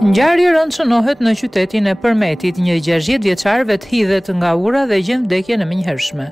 Ngjarje e rëndë shënohet në qytetin e Përmetit, një 60 vjeçar vetëhidhet nga ura dhe gjen vdekjen e menjëhershme.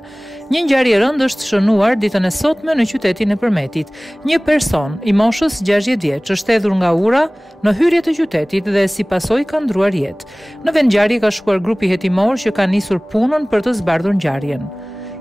Një ngjarje e rëndë është shënuar ditën e sotme në qytetin e Përmetit. Një person i moshës 60 vjeç është hedhur nga ura në hyrje të qytetit dhe si pasojë ka ndruar jetë. Në vendngjarje ka shkuar grupi hetimor që ka nisur punën për të zbardhur ngjarjen.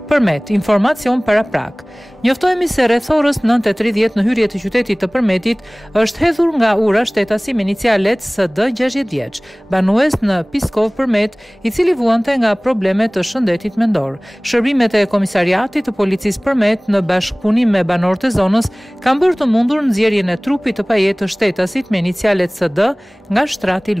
Përmet, informacion paraprak. Njoftohemi se rreth orës nëntë e tridhjetë në hyrje të qytetit të Përmetit është hedhur nga ura shtetasi me inicialet SD gjashtëdhjetë vjeç, banues në Piskovë Përmet, i cili vuante nga probleme të shëndetit mendor. Shërbimet e Komisariatit të Policisë Përmet në bashkëpunim me banorët e zonës kanë bërë të mundur nxjerrjen e trupit të pajetë të shtetasit me inicialet SD nga shtrati i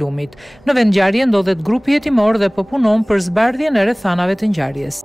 lumit. Në vendngjarje ndodhet grupi hetimor dhe po punon për zbardhjen e rrethanave të ngjarjes.